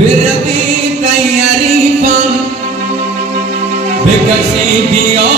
விரவி தையறிப்பான் விகசிதியா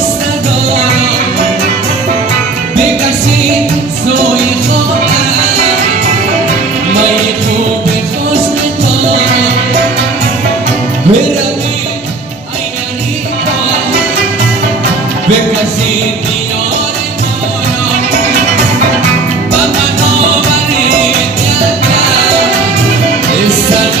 Essa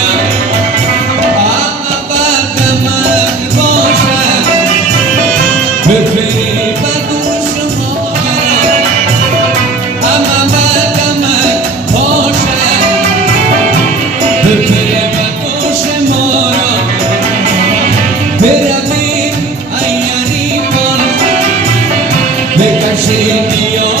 Señor.